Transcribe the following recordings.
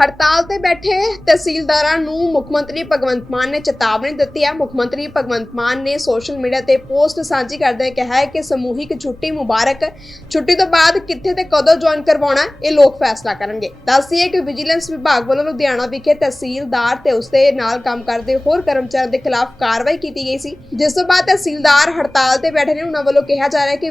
ਹੜਤਾਲ ਤੇ ਬੈਠੇ ਤਹਿਸੀਲਦਾਰਾਂ ਨੂੰ ਮੁੱਖ ਮੰਤਰੀ ਭਗਵੰਤ ਮਾਨ ਨੇ ਚੇਤਾਵਨੀ ਦਿੱਤੀ ਹੈ। ਮੁੱਖ ਮੰਤਰੀ ਭਗਵੰਤ ਮਾਨ ਨੇ ਸੋਸ਼ਲ ਮੀਡੀਆ ਤੇ ਪੋਸਟ ਸਾਂਝੀ ਕਰਦਿਆਂ ਕਿਹਾ ਹੈ ਕਿ ਸਮੂਹਿਕ ਛੁੱਟੀ ਮੁਬਾਰਕ, ਛੁੱਟੀ ਤੋਂ ਬਾਅਦ ਕਿੱਥੇ ਤੇ ਕਦੋਂ ਜੁਆਇਨ ਕਰਵਾਉਣਾ, ਇਹ ਲੋਕ ਫੈਸਲਾ ਕਰਨਗੇ। ਦੱਸਦੀਏ ਕਿ ਵਿਜੀਲੈਂਸ ਵਿਭਾਗ ਵੱਲੋਂ ਲੁਧਿਆਣਾ ਵਿਖੇ ਤਹਿਸੀਲਦਾਰ ਤੇ ਉਸਦੇ ਨਾਲ ਕੰਮ ਕਰਦੇ ਹੋਰ ਕਰਮਚਾਰੀਆਂ ਦੇ ਖਿਲਾਫ ਕਾਰਵਾਈ ਕੀਤੀ ਗਈ ਸੀ। ਜਿਸ ਤੋਂ ਬਾਅਦ ਤਹਿਸੀਲਦਾਰ ਹੜਤਾਲ ਤੇ ਬੈਠੇ ਨੇ, ਉਹਨਾਂ ਵੱਲੋਂ ਕਿਹਾ ਜਾ ਰਿਹਾ ਹੈ ਕਿ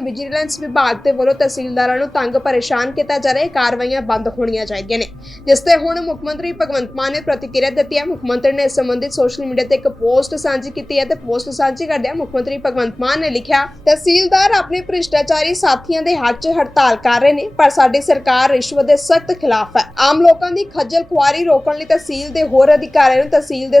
ਵਿਜੀਲੈਂਸ ਵਿਭਾਗ ਦੇ ਵੱਲੋਂ ਤਹਿਸੀਲਦਾਰਾਂ ਨੂੰ ਤੰਗ ਪਰੇਸ਼ਾਨ ਕੀਤਾ ਜਾ ਰਿਹਾ ਹੈ। ਕਾਰਵਾਈਆਂ ਬੰਦ ਹੋਣੀਆਂ ਚਾਹੀਦੀਆਂ ਨੇ। ਜਿਸ ਤੇ ਹੁਣ ਮੁੱਖ ਮੰਤਰੀ ਭਗਵੰਤ ਮਾਨ ਨੇ ਪ੍ਰਤੀਕਿਰਿਆ ਦਿੱਤੀ ਹੈ। ਮੁੱਖ ਮੰਤਰੀ ਨੇ ਇਸ ਸੰਬੰਧਿਤ ਸੋਸ਼ਲ ਮੀਡੀਆ ਤੇ ਇੱਕ ਪੋਸਟ ਸਾਂਝੀ ਕੀਤੀ ਹੈ ਤੇ ਪੋਸਟ ਸਾਂਝੀ ਕਰਦਿਆਂ ਮੁੱਖ ਮੰਤਰੀ ਭਗਵੰਤ ਮਾਨ ਨੇ ਲਿਖਿਆ, ਤਹਿਸੀਲਦਾਰ ਆਪਣੇ ਭ੍ਰਿਸ਼ਟਾਚਾਰੀ ਸਾਥੀਆਂ ਦੇ ਹੱਥ 'ਚ ਹੜਤਾਲ ਕਰ ਰਹੇ ਨੇ, ਪਰ ਸਾਡੀ ਸਰਕਾਰ ਰਿਸ਼ਵਤ ਦੇ ਸਖਤ ਖਿਲਾਫ ਹੈ। ਆਮ ਲੋਕਾਂ ਦੀ ਖੱਜਲ ਖੁਆਰੀ ਰੋਕਣ ਲਈ ਤਹਿਸੀਲ ਦੇ ਹੋਰ ਅਧਿਕਾਰੀਆਂ ਨੂੰ ਤਹਿਸੀਲ ਦੇ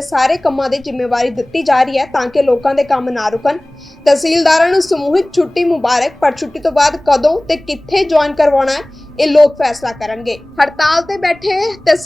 ਸਾਰੇ ਕੰਮਾਂ ਦੀ ਜ਼ਿੰਮੇਵਾਰੀ ਦਿੱਤੀ ਜਾ ਰਹੀ ਹੈ ਤਾਂ ਕਿ ਲੋਕਾਂ ਦੇ ਕੰਮ ਨਾ ਰੁਕਣ। ਤਹਿਸੀਲਦਾਰਾਂ ਨੂੰ ਸਮੂਹਿਕ ਛੁੱਟੀ ਮੁਬਾਰਕ, ਪਰ ਛੁੱਟੀ ਤੋਂ ਬਾਅਦ ਕਦੋਂ ਤੇ ਕਿੱਥੇ ਜੁਆਇਨ ਕਰਵਾਉਣਾ ਹੈ, ਇਹ ਲੋਕ ਫੈਸਲਾ ਕਰਨਗੇ। ਹੜਤਾਲ ਤੇ ਬੈਠੇ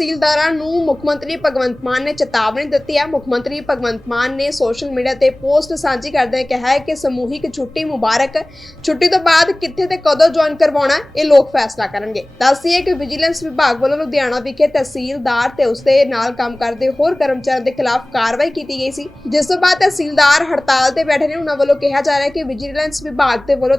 ਤਹਿਸੀਲਦਾਰਾਂ ਨੂੰ ਮੁੱਖ ਮੰਤਰੀ ਭਗਵੰਤ ਮਾਨ ਨੇ ਚੇਤਾਵਨੀ ਦਿੱਤੀ ਹੈ। ਮੁੱਖ ਮੰਤਰੀ ਭਗਵੰਤ ਮਾਨ ਨੇ ਸੋਸ਼ਲ ਮੀਡੀਆ ਤੇ ਪੋਸਟ ਸਾਂਝੀ ਕਰਦਿਆਂ ਕਿਹਾ ਹੈ ਕਿ ਸਮੂਹਿਕ ਛੁੱਟੀ ਮੁਬਾਰਕ, ਛੁੱਟੀ ਤੋਂ ਬਾਅਦ ਕਿੱਥੇ ਤੇ ਕਦੋਂ ਜੁਆਇਨ ਕਰਵਾਉਣਾ ਇਹ ਲੋਕ ਫੈਸਲਾ ਕਰਨਗੇ। ਦੱਸਦੀਏ ਕਿ ਵਿਜੀਲੈਂਸ ਵਿਭਾਗ ਵੱਲੋਂ ਲੁਧਿਆਣਾ ਵਿਖੇ ਤਹਿਸੀਲਦਾਰ ਤੇ ਉਸਦੇ ਨਾਲ ਕੰਮ ਕਰਦੇ ਹੋਰ ਕਰਮਚਾਰੀਆਂ ਦੇ ਖਿਲਾਫ ਕਾਰਵਾਈ ਕੀਤੀ ਗਈ ਸੀ। ਜਿਸ ਤੋਂ ਬਾਅਦ ਤਹਿਸੀਲਦਾਰ ਹੜਤਾਲ ਤੇ ਬੈਠੇ ਨੇ। ਉਹਨਾਂ ਵੱਲੋਂ ਕਿਹਾ ਜਾ ਰਿਹਾ ਹੈ ਕਿ ਵਿਜੀਲੈਂਸ ਵਿਭਾਗ ਦੇ ਵੱਲੋਂ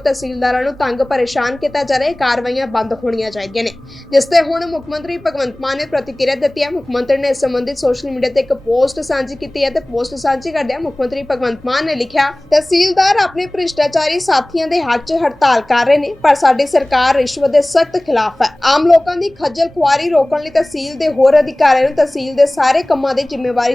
ਤਹਿਸੀਲਦਾਰਾਂ ਨੂੰ ਤੰਗ ਪਰੇਸ਼ਾਨ ਕੀਤਾ ਜਾ ਰਿਹਾ ਹੈ। ਕਾਰਵਾਈਆਂ ਬੰਦ ਹੋਣੀਆਂ ਚਾਹੀਦੀਆਂ ਨੇ। ਜਿਸ ਤੇ ਹੁਣ ਮੁੱਖ ਮੰਤਰੀ ਭਗਵੰਤ ਮਾਨ ਨੇ ਪ੍ਰਤੀਕਿਰਿਆ ਦਿੱਤੀ ਹੈ। ਮੁੱਖ ਮੰਤਰੀ ਨੇ ਇਸ ਸੰਬੰਧਿਤ ਸੋਸ਼ਲ ਮੀਡੀਆ ਤੇ ਇੱਕ ਪੋਸਟ ਸਾਂਝੀ ਕੀਤੀ ਹੈ ਤੇ ਪੋਸਟ ਸਾਂਝੀ ਕਰਦਿਆਂ ਮੁੱਖ ਮੰਤਰੀ ਭਗਵੰਤ ਮਾਨ ਨੇ ਲਿਖਿਆ, ਤਹਿਸੀਲਦਾਰ ਆਪਣੇ ਭ੍ਰਿਸ਼ਟਾਚਾਰੀ ਸਾਥੀਆਂ ਦੇ ਹੱਥ 'ਚ ਹੜਤਾਲ ਕਰ ਰਹੇ ਨੇ, ਪਰ ਸਾਡੀ ਸਰਕਾਰ ਰਿਸ਼ਵਤ ਦੇ ਸਖਤ ਖਿਲਾਫ ਹੈ। ਆਮ ਲੋਕਾਂ ਦੀ ਖੱਜਲ ਖੁਆਰੀ ਰੋਕਣ ਲਈ ਤਹਿਸੀਲ ਦੇ ਹੋਰ ਅਧਿਕਾਰੀਆਂ ਨੂੰ ਤਹਿਸੀਲ ਦੇ ਸਾਰੇ ਕੰਮਾਂ ਦੀ ਜ਼ਿੰਮੇਵਾਰੀ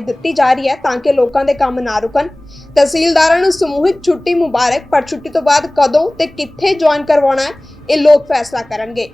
ਦਿੱਤੀ ਜਾ ਰਹੀ ਹੈ ਤਾਂ ਕਿ ਲੋਕਾਂ ਦੇ ਕੰਮ ਨਾ ਰੁਕਣ। ਤਹਿਸੀਲਦਾਰਾਂ ਨੂੰ ਸਮੂਹਿਕ ਛੁੱਟੀ ਮੁਬਾਰਕ, ਪਰ ਛੁੱਟੀ ਤੋਂ ਬਾਅਦ ਕਦੋਂ ਤੇ ਕਿੱਥੇ ਜੁਆਇਨ ਕਰਵਾਉਣਾ ਹੈ, ਇਹ ਲੋਕ ਫੈਸਲਾ ਕਰਨਗੇ।